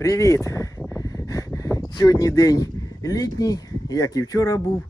Привіт! Сьогодні день літній, як і вчора був.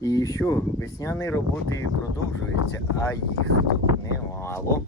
І що, весняні роботи продовжуються, а їх тут немало.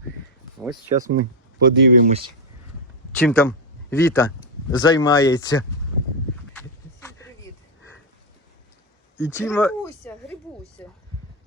Ось зараз ми подивимось, чим там Віта займається. Всім привіт. І чим Грибуся, грибуся.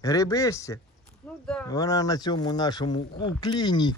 гребешся? Ну да. Вона на цьому нашому укліні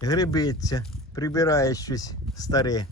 гребеться, прибирає щось старе.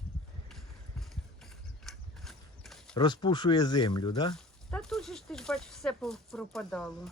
Розпушує землю, да? Та тут же ж ти ж бач, все пропадало.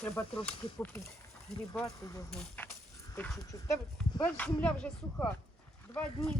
Треба трошки попідгрібати його. Та чуть-чуть. Та бач, земля вже суха. Два дні.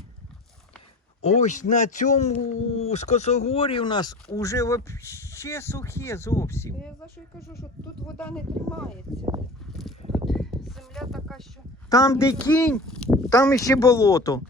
Ось на цьому скосогорі у нас уже вообще сухе зовсім. Я за що й кажу, що тут вода не тримається. Тут земля така, що Там, де кінь, там іще болото.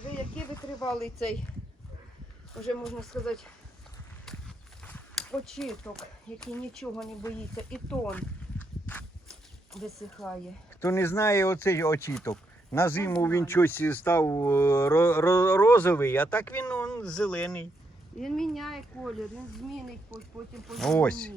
вже який витривалий цей, вже можна сказати, очиток, який нічого не боїться, і тон висихає. Хто не знає оцей очіток. На зиму він щось став е, ро- ро- розовий, а так він он, зелений. Він міняє колір, він змінить, пот- потім Ось.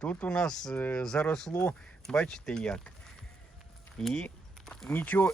Тут у нас е, заросло, бачите як. І нічого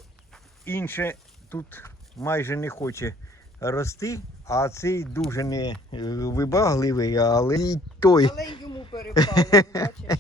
інше тут майже не хоче рости, а цей дуже не е, вибагливий, але і той. Але й йому перепало, бачиш.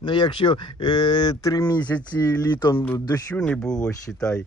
Ну, якщо е, три місяці літом дощу не було, считай.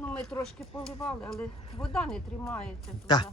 Ну, ми трошки поливали, але вода не тримається тут. Та.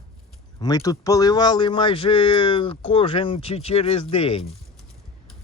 Ми тут поливали майже кожен чи через день.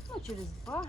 Ну, через два,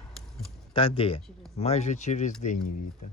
Та де? через. Майже через день віта.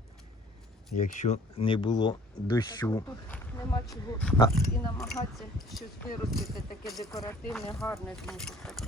Якщо не було дощу. Тут нема чого А- і намагатися щось виростити, таке декоративне, гарне,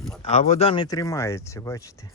от. А вода не тримається, бачите?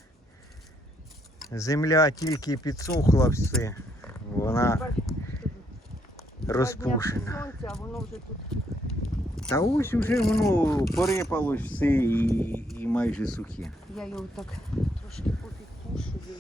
Земля тільки підсохла все. Вона розпушена. Сонця, воно вже тут Та ось уже воно порепалось все і, і майже сухе. Я його так трошки попідпушую.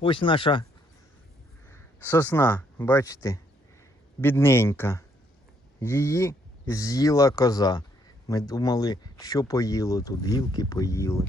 Ось наша сосна, бачите, бідненька. Її з'їла коза. Ми думали, що поїло тут, гілки поїли.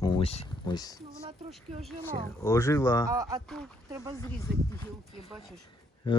Ось, ось. Ну, вона трошки ожила. ожила. А, а тут треба зрізати ті гілки, бачиш? Е,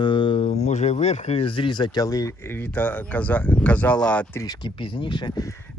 може верх зрізати, але Віта каза, казала трішки пізніше.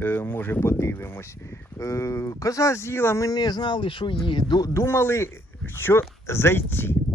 Е, може подивимось. Е, коза з'їла, ми не знали, що її. Думали, що зайці.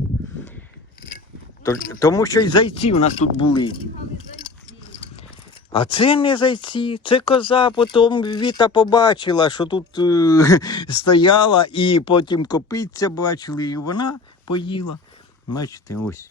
То- Тому що й зайці у нас тут були. А це не зайці, це коза. Потім Віта побачила, що тут е, стояла, і потім копиться бачили, і вона поїла. Бачите, ось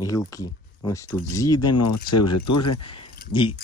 гілки. Ось тут з'їдено, це вже теж. І,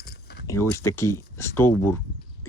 і ось такий стовбур,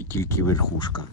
тільки верхушка.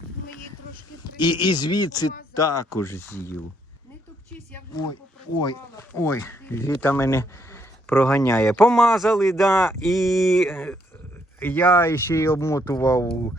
І, і звідси також з'їв. Не топчись, я вже Ой, ой, Віта мене проганяє. Помазали, да, і е, я ще й обмотував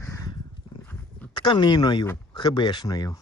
тканиною хебешною,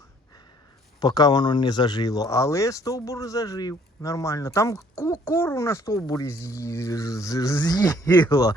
поки воно не зажило. Але стовбур зажив нормально. Там кору на стовбурі з'ї- з'їла.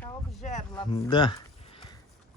Та обжерла. Да.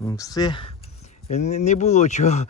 Все. Не було чого.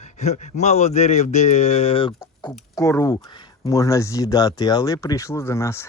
Мало дерев, де к- кору можна з'їдати, але прийшло до нас.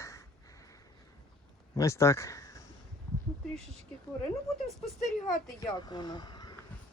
Ось так. Ну, трішечки хворе. Ну, будемо спостерігати, як воно.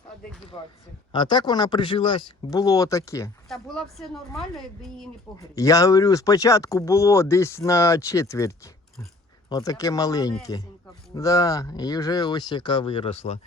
А де діватися? А так вона прижилась. Було отаке. Та була все нормально, якби її не погріти. Я говорю, спочатку було десь на четверть. Отаке маленьке. Да, і вже ось яка виросла.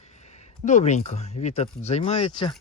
Добренько, Віта тут займається.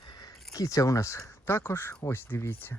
Кіця у нас також, ось дивіться,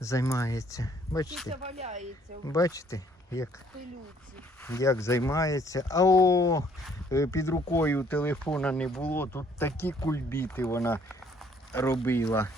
займається. Бачите? Валяється в Бачите, як, пилюці. як займається. А о, е, під рукою телефона не було. Тут такі кульбіти вона робила.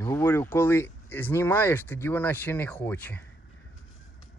Говорю, коли знімаєш, тоді вона ще не хоче.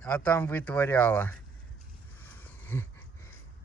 А там витворяла.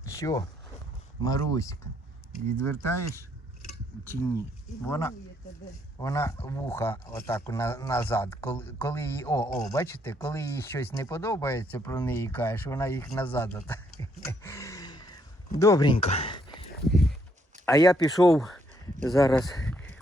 Що, Маруська, відвертаєш? Чи ні? Вона, вона вуха отак на, назад. Коли, коли їй, о, о, бачите, коли їй щось не подобається про неї кажеш, вона їх назад. Отак. Добренько. А я пішов зараз,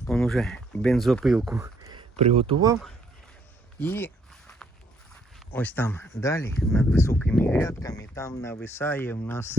он уже бензопилку приготував. І ось там далі, над високими грядками, там нависає в нас.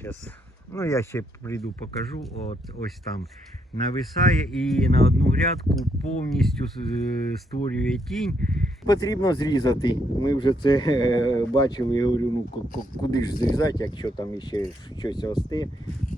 Щас, ну я ще прийду покажу. От ось там нависає і на одну грядку повністю е, створює тінь. Потрібно зрізати. Ми вже це е, бачили, я говорю, ну ку- ку- куди ж зрізати, якщо там іще щось росте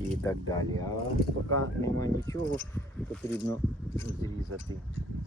і так далі. А поки нема нічого, потрібно зрізати.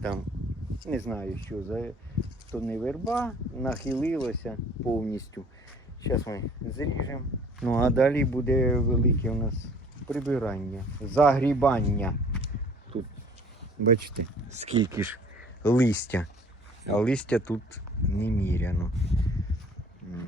Там не знаю, що за то не верба, нахилилося повністю. Зараз ми зріжемо. Ну а далі буде велике у нас прибирання, загрібання. Тут, бачите, скільки ж листя. А листя тут неміряно.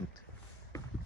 От.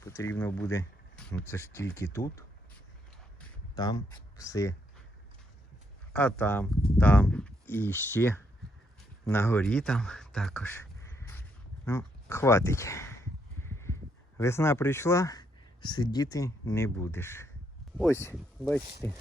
Потрібно буде, ну це ж тільки тут, там все. А там, там і ще на горі там також. Ну, хватить. Весна прийшла, сидіти не будеш. Ось, бачите,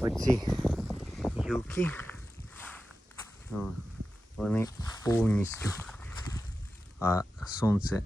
оці гілки. О, вони повністю. А сонце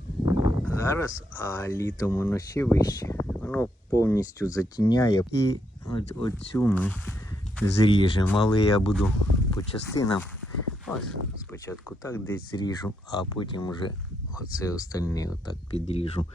зараз, а літом воно ще вище. Воно повністю затіняє. І от, оцю ми зріжемо, але я буду по частинам. Ось спочатку так десь зріжу, а потім уже оце остальне отак підріжу.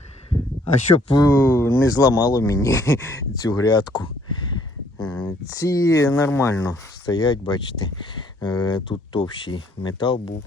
А щоб е, не зламало мені цю грядку. Е, Ці нормально стоять, бачите. Е, Тут товщий метал був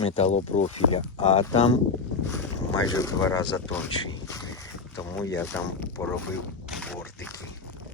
металопрофіля, а там майже в два рази тонший. Тому я там поробив бортики.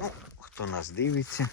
Ну, хто нас дивиться,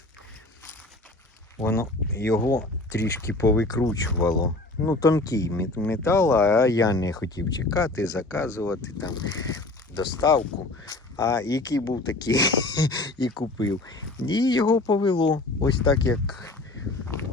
воно його трішки повикручувало. Ну, тонкий мет- метал, а я не хотів чекати, заказувати там доставку. А який був такий і купив. І його повело. Ось так як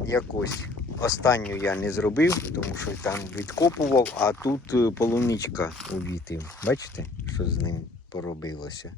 якось. Останню я не зробив, тому що там відкопував, а тут е, полуничка увітив. Бачите, що з ним поробилося?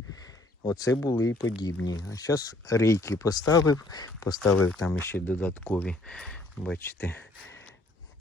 Оце були і подібні. А зараз рейки поставив, поставив там ще додаткові, бачите,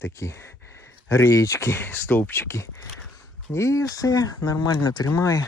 такі реєчки, стовпчики. І все нормально тримає.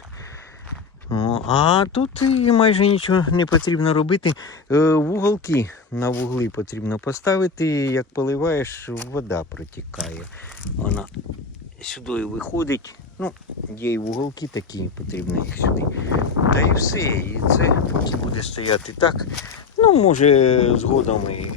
А тут і майже нічого не потрібно робити. Е, Вуголки на вугли потрібно поставити. Як поливаєш, вода протікає. Вона сюди виходить. Ну, є і вуголки такі, потрібно їх сюди. Та і все. І це поки буде стояти так. Ну, може, згодом і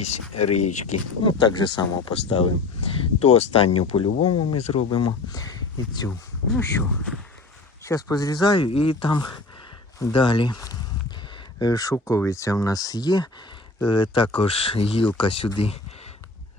якісь реєчки. Ну, так же само поставимо. То останню по-любому ми зробимо. І цю. Ну що, зараз позрізаю і там далі. Е, Шовковиця в нас є. Е, Також гілка сюди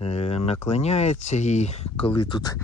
е, наклоняється. І коли тут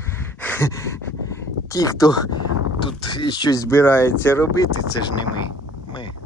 ті, хто тут щось збирається робити, це ж не ми.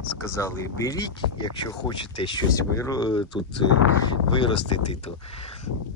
Сказали, беріть, якщо хочете щось виро- тут е, виростити, то,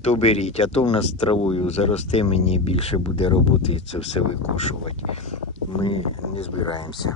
то беріть. А то в нас травою заросте, мені більше буде роботи це все викошувати. Ми не збираємося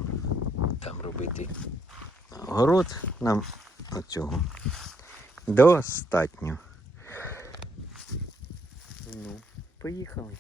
там робити город нам оцього достатньо. Ну, поїхали.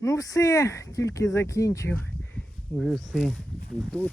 Ну все, тільки закінчив. Вже все і тут,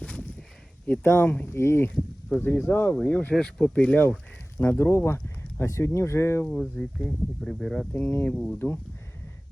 і там, і позрізав, і вже ж попиляв на дрова. А сьогодні вже возити і прибирати не буду.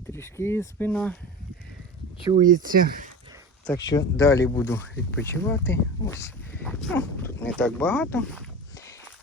Трішки спина чується. Так що далі буду відпочивати. Ось. Ну, тут не так багато.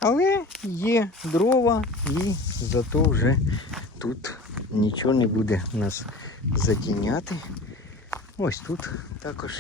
Але є дрова і зато вже тут нічого не буде нас затіняти. Ось тут також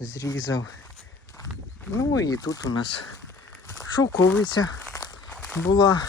зрізав. Ну і тут у нас шовковиця була.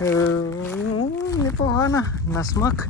Е, ну, непогана на смак.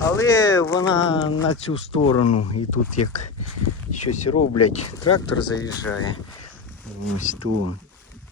Але вона на цю сторону і тут як щось роблять, трактор заїжджає. Ось ту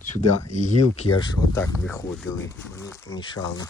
сюди і гілки аж отак виходили, вони мішали.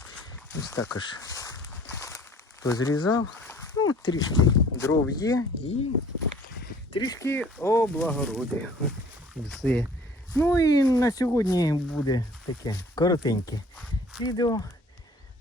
Ось також позрізав. Ну, трішки дров є і трішки облагородив. Все. Ну і на сьогодні буде таке коротеньке відео.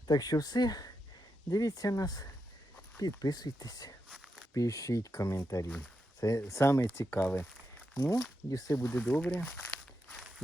Так що все. Дивіться нас, підписуйтесь, пишіть коментарі. Це саме цікаве. Ну, і все буде добре.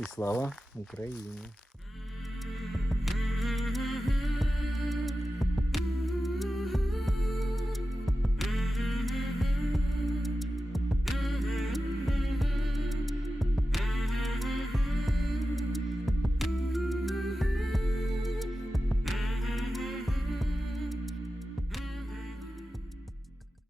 І слава Україні!